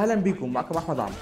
أهلا بيكم معكم أحمد عمرو.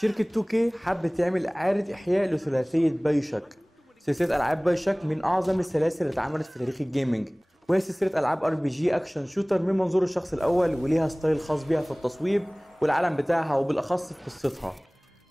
شركة 2K حابة تعمل إعادة إحياء لثلاثية BioShock سلسلة ألعاب BioShock من أعظم السلاسل اللي اتعملت في تاريخ ال gaming. وهي سلسلة ألعاب RPG action shooter من منظور الشخص الأول وليها style خاص بيها في التصويب والعالم بتاعها وبالأخص في قصتها.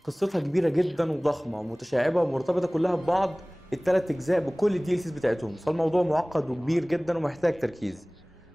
قصتها كبيرة جدا وضخمة ومتشعبه ومرتبطة كلها ببعض الثلاث أجزاء بكل ال DLC بتاعتهم. فالموضوع معقد وكبير جدا ومحتاج تركيز.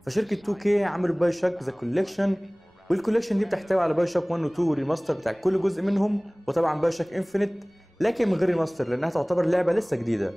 فشركة 2K عملوا BioShock The Collection وال collection دي بتحتوي على BioShock 1 و 2 remaster بتاع كل جزء منهم وطبعا BioShock Infinite لكن من غير remaster لأنها تعتبر لعبة لسه جديدة.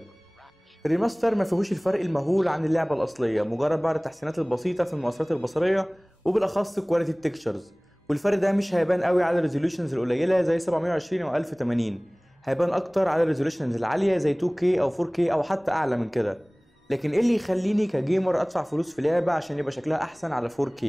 ال remaster ما فيهوش الفرق المهول عن اللعبة الأصلية مجرد بعض التحسينات البسيطة في المؤثرات البصرية وبالأخص quality ال textures والفرق ده مش هيبان قوي على ال resolutions القليلة زي 720 أو 1080 هيبان أكتر على ال resolutions العالية زي 2K أو 4K أو حتى أعلى من كده. لكن إيه اللي يخليني ك gamer أدفع فلوس في لعبة عشان يبقى شكلها أحسن على 4K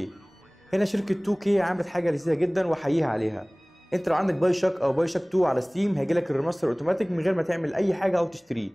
هنا شركة 2K عملت حاجة لذيذة جدا واحييها عليها. انت لو عندك BioShock أو BioShock 2 على Steam هيجيلك ال remaster automatic من غير ما تعمل أي حاجة أو تشتريه.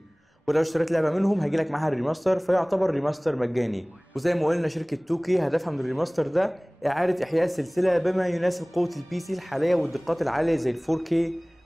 ولو اشتريت لعبة منهم هيجيلك معاها ال remaster فيعتبر remaster مجاني. وزي ما قلنا شركة 2K هدفها من ال remaster ده إعادة إحياء السلسلة بما يناسب قوة ال PC الحالية والدقات العالية زي ال 4K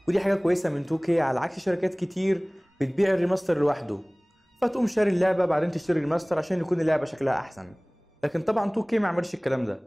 ودي حاجة كويسة من 2K على عكس شركات كتير بتبيع ال remaster لوحده. فتقوم شاري اللعبة بعدين تشتري ال remaster عشان يكون اللعبة شكلها أحسن. لكن طبعا 2K ما عملش الكلام ده.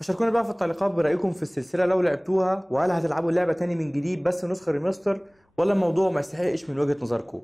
فشاركونا بقى في التعليقات برأيكم في السلسلة لو لعبتوها وهل هتلعبوا اللعبة تاني من جديد بس نسخة remaster ولا الموضوع ما يستحقش من وجهة نظركم؟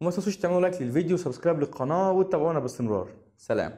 وما تنسوش تعملوا like للفيديو و subscribe للقناة وتتابعونا باستمرار. سلام.